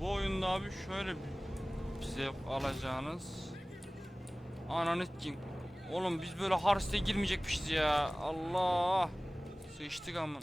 Bu oyunda abi şöyle bir zevk alacağınız. Ananı kim? Oğlum biz böyle Hearthstone'e girmeyecekmişiz ya. Allah. Sıçtık ama.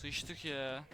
Sıçtık ya.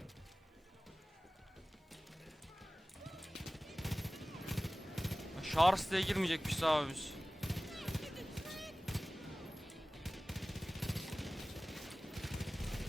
Hearthstone'e girmeyecekmişiz abi biz.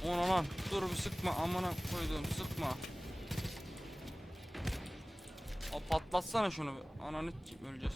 Ona lan dur bir sıkma amına koydum sıkma. O patlatsana şunu. Ananı öleceğiz.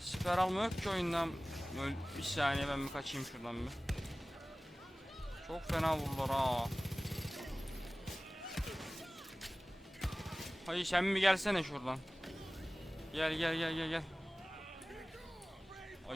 Siper alma ki oyundan. Öl bir saniye ben bir kaçayım şuradan bir. Çok fena vurdular ha. Hayır sen bir gelsene şuradan. Gel gel gel gel gel.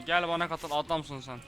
Gel bana katıl adamsın sen.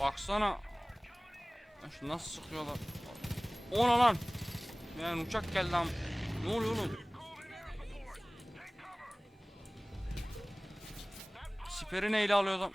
Baksana. Şu nasıl sıkıyorlar. Ona lan. Yani uçak geldi lan. Ne oluyor oğlum? Siperi neyle alıyor adam?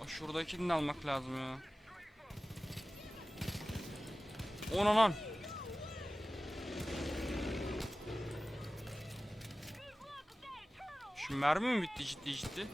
O şuradakini de almak lazım ya. Ona lan. Şu mermi mi bitti ciddi ciddi?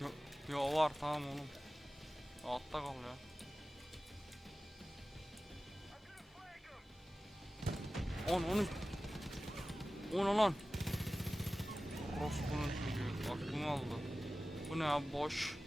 Yo, yo var tamam oğlum. Altta kal ya. On onu. On lan. Orospu'nun çocuğu. Aklımı aldı. Bu ne abi boş.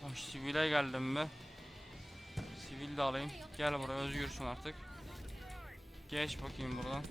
Tamam sivile geldim be. Sivil de alayım. Gel buraya özgürsün artık. Geç bakayım buradan.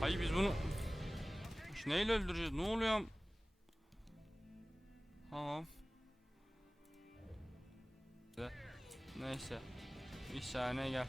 Hayır biz bunu Şu neyle öldüreceğiz? Ne oluyor? Tamam. Neyse. Bir saniye gel.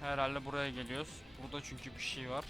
Herhalde buraya geliyoruz. Burada çünkü bir şey var.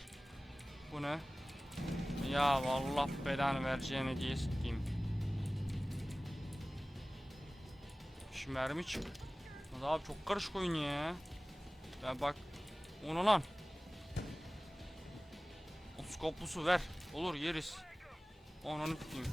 Bu ne? Ya Allah belanı vereceğini diye sikeyim. Şu mermi çık. Abi çok karışık oyun ya. Ya bak. Onu lan. Skoplusu ver. Olur yeriz. Ananı tutayım.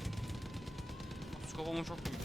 Skopumu çok büyük.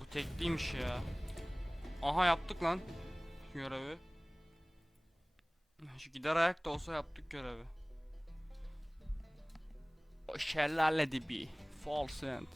Bu tekliymiş ya. Aha yaptık lan görevi. Şu gider ayak da olsa yaptık görevi. O şelale dibi. Fall sand.